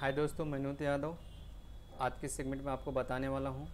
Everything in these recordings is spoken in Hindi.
हाय दोस्तों मनोत यादव। आज के सेगमेंट में आपको बताने वाला हूँ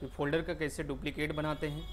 कि फ़ोल्डर का कैसे डुप्लीकेट बनाते हैं।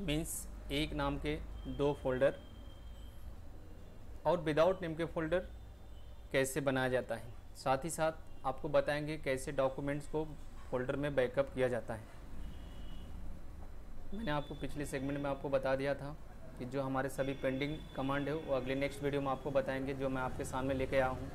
मीन्स एक नाम के दो फोल्डर और विदाउट नेम के फोल्डर कैसे बनाया जाता है। साथ ही साथ आपको बताएँगे कैसे डॉक्यूमेंट्स को फोल्डर में बैकअप किया जाता है। मैंने आपको पिछले सेगमेंट में आपको बता दिया था कि जो हमारे सभी पेंडिंग कमांड है, वो अगले नेक्स्ट वीडियो में आपको बताएँगे, जो मैं आपके सामने लेके आया हूँ।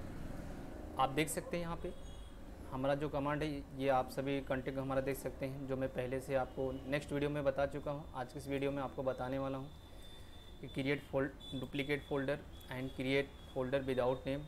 आप देख सकते हैं यहाँ पे। हमारा जो कमांड है, ये आप सभी कंटेंट हमारा देख सकते हैं, जो मैं पहले से आपको नेक्स्ट वीडियो में बता चुका हूँ। आज की इस वीडियो में आपको बताने वाला हूँ कि create fold duplicate folder and create folder without name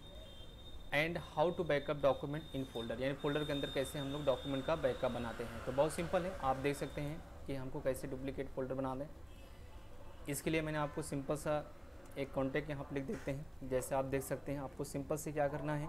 and how to backup document in folder यानी फोल्डर के अंदर कैसे हम लोग डॉक्यूमेंट का बैकअप बनाते हैं। तो बहुत सिंपल है, आप देख सकते हैं कि हमको कैसे डुप्लीकेट फोल्डर बना दें इसके लिए मैंने आपको सिंपल सा एक कॉन्टेक्ट यहाँ पर लिख देते हैं। जैसे आप देख सकते हैं, आपको सिंपल से क्या करना है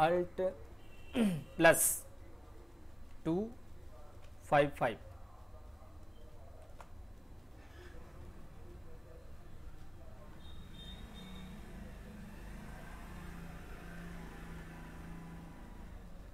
Alt plus two five five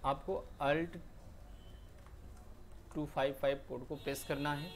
आपको Alt two five five code को प्रेस करना है।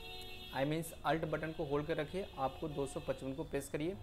आई मीन्स अल्ट बटन को होल्ड कर रखिए। आपको दो सौ पचपन को प्रेस करिए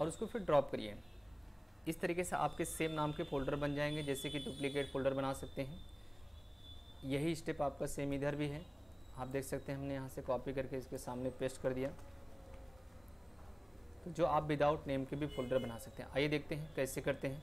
और उसको फिर ड्रॉप करिए। इस तरीके से आपके सेम नाम के फ़ोल्डर बन जाएँगे, जैसे कि डुप्लीकेट फ़ोल्डर बना सकते हैं। यही स्टेप आपका सेम इधर भी है। आप देख सकते हैं हमने यहाँ से कॉपी करके इसके सामने पेस्ट कर दिया। तो जो आप विदाउट नेम के भी फ़ोल्डर बना सकते हैं। आइए देखते हैं कैसे करते हैं।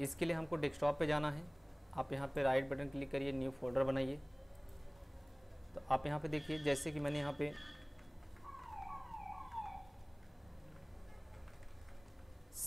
इसके लिए हमको डेस्कटॉप पे जाना है। आप यहाँ पे राइट बटन क्लिक करिए न्यू फोल्डर बनाइए। तो आप यहाँ पे देखिए, जैसे कि मैंने यहाँ पे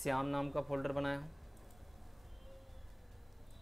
श्याम नाम का फोल्डर बनाया हूँ।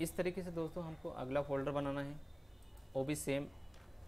इस तरीके से दोस्तों हमको अगला फोल्डर बनाना है। वो भी सेम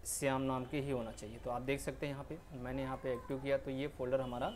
श्याम नाम के ही होना चाहिए। तो आप देख सकते हैं यहाँ पे, मैंने यहाँ पे एक्टिव किया तो ये फोल्डर हमारा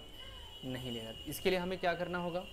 नहीं लेना इसके लिए हमें क्या करना होगा?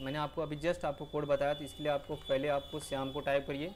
मैंने आपको अभी जस्ट आपको कोड बताया तो इसके लिए आपको पहले आपको श्याम को टाइप करिए।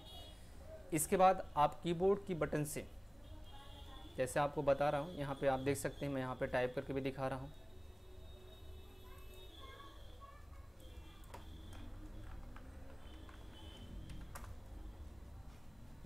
इसके बाद आप कीबोर्ड की बटन से, जैसे आपको बता रहा हूँ, यहाँ पे आप देख सकते हैं, मैं यहाँ पे टाइप करके भी दिखा रहा हूँ।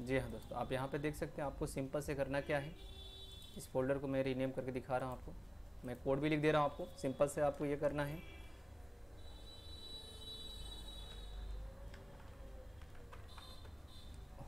जी हाँ दोस्तों, आप यहाँ पे देख सकते हैं आपको सिंपल से करना क्या है। इस फोल्डर को मैं रीनेम करके दिखा रहा हूँ आपको। मैं कोड भी लिख दे रहा हूँ आपको सिंपल से आपको ये करना है।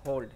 Hold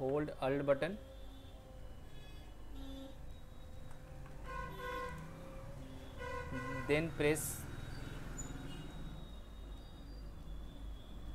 hold Alt button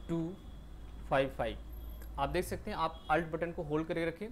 two five five आप देख सकते हैं, आप अल्ट बटन को होल्ड करके रखें।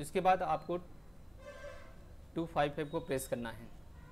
इसके बाद आपको टू फाइव फाइव को प्रेस करना है।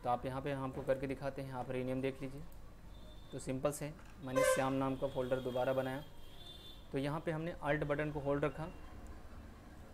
तो आप यहाँ पे हमको करके दिखाते हैं। आप रीनेम देख लीजिए। तो सिंपल से मैंने श्याम नाम का फोल्डर दोबारा बनाया। तो यहाँ पे हमने अल्ट बटन को होल्ड रखा।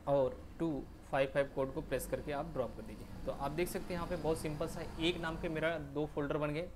और टू फाइव फाइव कोड को प्रेस करके आप ड्रॉप कर दीजिए। तो आप देख सकते हैं यहाँ पे बहुत सिंपल सा एक नाम के मेरा दो फोल्डर बन गए।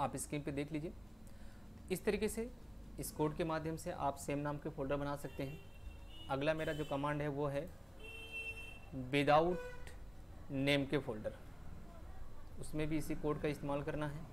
आप स्क्रीन पे देख लीजिए। इस तरीके से इस कोड के माध्यम से आप सेम नाम के फोल्डर बना सकते हैं। अगला मेरा जो कमांड है वो है विदाउट नेम के फोल्डर उसमें भी इसी कोड का इस्तेमाल करना है।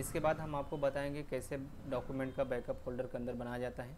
इसके बाद हम आपको बताएँगे कैसे डॉक्यूमेंट का बैकअप फोल्डर के अंदर बनाया जाता है।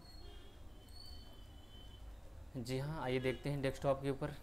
जी हाँ आइए देखते हैं डेस्कटॉप के ऊपर।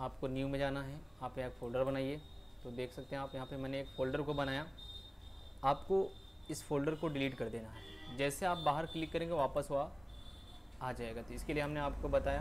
आपको न्यू में जाना है, आप यहाँ फोल्डर बनाइए। तो देख सकते हैं आप, यहाँ पे मैंने एक फ़ोल्डर को बनाया। आपको इस फोल्डर को डिलीट कर देना है। जैसे आप बाहर क्लिक करेंगे, वापस वह आ जाएगा। तो इसके लिए हमने आपको बताया,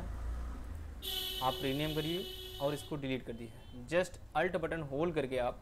आप रीनेम करिए और इसको डिलीट कर दीजिए। जस्ट अल्ट बटन होल्ड करके आप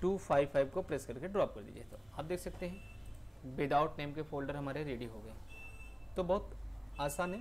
टू फाइव फाइव को प्रेस करके ड्रॉप कर दीजिए। तो आप देख सकते हैं विदाउट नेम के फोल्डर हमारे रेडी हो गए। तो बहुत आसान है।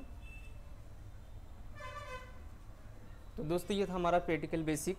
तो दोस्तों, ये था हमारा प्रैक्टिकल बेसिक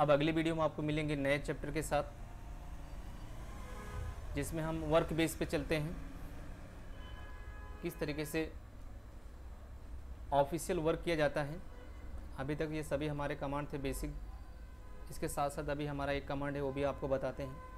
अब अगले वीडियो में आपको मिलेंगे नए चैप्टर के साथ, जिसमें हम वर्क बेस पे चलते हैं। किस तरीके से ऑफिशियल वर्क किया जाता है, अभी तक ये सभी हमारे कमांड थे बेसिक इसके साथ साथ अभी हमारा एक कमांड है, वो भी आपको बताते हैं।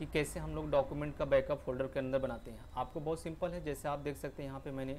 कि कैसे हम लोग डॉक्यूमेंट का बैकअप फोल्डर के अंदर बनाते हैं। आपको बहुत सिंपल है, जैसे आप देख सकते हैं यहाँ पे मैंने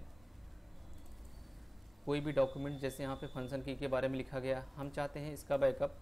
कोई भी डॉक्यूमेंट जैसे यहाँ पे फ़ंक्शन की के बारे में लिखा गया, हम चाहते हैं इसका बैकअप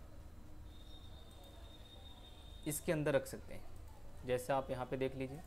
इसके अंदर रख सकते हैं। जैसे आप यहाँ पे देख लीजिए,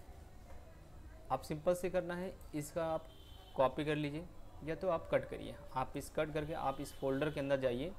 आप सिंपल से करना है, इसका आप कॉपी कर लीजिए, या तो आप कट करिए। आप इस कट करके आप इस फोल्डर के अंदर जाइए,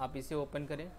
आप इसे ओपन करें।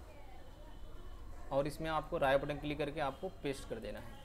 और इसमें आपको राय बटन क्लिक करके आपको पेस्ट कर देना है।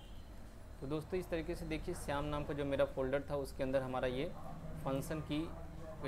तो दोस्तों, इस तरीके से देखिए, श्याम नाम का जो मेरा फोल्डर था, उसके अंदर हमारा ये फ़ंक्शन की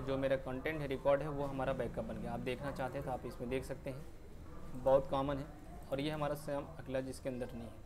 जो मेरा कंटेंट है, रिकॉर्ड है, वो हमारा बैकअप बन गया। आप देखना चाहते हैं तो आप इसमें देख सकते हैं। बहुत कॉमन है और ये हमारा श्याम अगला जिसके अंदर नहीं है।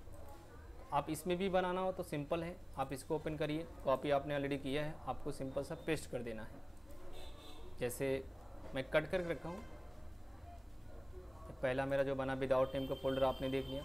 आप इसमें भी बनाना हो तो सिंपल है। आप इसको ओपन करिए, कॉपी आपने ऑलरेडी किया है, आपको सिंपल सा पेस्ट कर देना है। जैसे मैं कट करके रखा हूँ पहला मेरा जो बना विदाउट नेम का फोल्डर आपने देख लिया।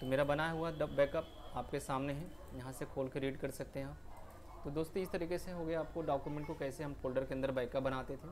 तो मेरा बनाया हुआ बैकअप आपके सामने है, यहाँ से खोल के रीड कर सकते हैं आप। तो दोस्तों, इस तरीके से हो गया आपको डॉक्यूमेंट को कैसे हम फोल्डर के अंदर बैकअप बनाते थे।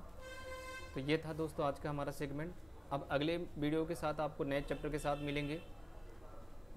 तो ये था दोस्तों आज का हमारा सेगमेंट। अब अगले वीडियो के साथ आपको नए चैप्टर के साथ मिलेंगे,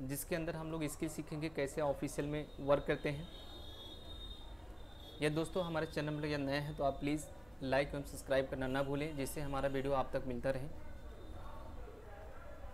जिसके अंदर हम लोग इसकी सीखेंगे, कैसे ऑफिशियल में वर्क करते हैं। या दोस्तों, हमारे चैनल में या नए हैं तो आप प्लीज़ लाइक एवं सब्सक्राइब करना ना भूलें, जिससे हमारा वीडियो आप तक मिलता रहे।